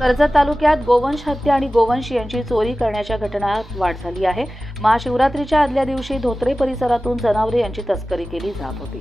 कर्जत तालुक्यात गोवंश हत्या आणि गोवंश यांची चोरी करण्याच्या घटनात वाढ झाली आहे. महाशिवरात्रीच्या आदल्या दिवशी धोत्रे परिसरातून जनावरे यांची तस्करी केली जात होती.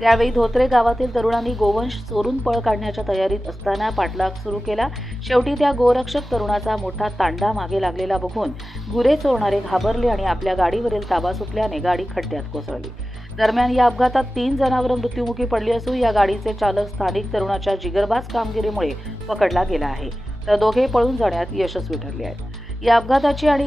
त्यावेळी धोत्रे गावातील तरुणांनी गोवंश चोरून पळ काढण्याच्या तयारीत असताना पाठलाग सुरू केला. शेवटी त्या गोरक्षक तरुणाचा मोठा तांडा मागे लागलेला बघून गुरे चोरणारे घाबरले आणि आपल्या गाडीवरील ताबा सुटल्याने गाडी खड्ड्यात कोसळली. दरम्यान या अपघातात तीन जनावरं मृत्युमुखी पडली असून या गाडीचे चालक स्थानिक तरुणाच्या जिगरबाज कामगिरीमुळे पकडला गेला आहे. तर दोघे पळून जाण्यात यशस्वी ठरले आहेत. या अपघाताची आणि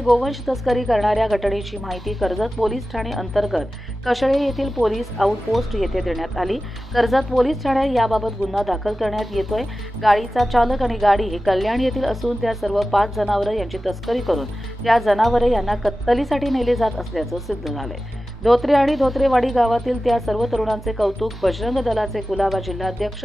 गोवंश तस्करी करणाऱ्या घटनेची माहिती कर्जत पोलीस ठाणे अंतर्गत कशळे येथील पोलीस आउटपोस्ट येथे देण्यात आली. कर्जत पोलीस ठाण्यात याबाबत गुन्हा दाखल करण्यात येतोय. गाडीचा चालक आणि गाडी हे कल्याण येथील असून त्या सर्व पाच जनावरं यांची तस्करी करून त्या जनावरे यांना कत्तलीसाठी नेले जात असल्याचं सिद्ध झालंय. धोत्रे आणि धोत्रेवाडी गावातील त्या सर्व तरुणांचे कौतुक बजरंग दलाचे कुलाबा जिल्हाध्यक्ष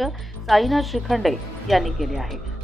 साईनाथ श्रीखंडे यांनी केले आहे.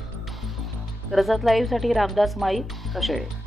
रजत लाईव्हसाठी रामदास माई कशेळे.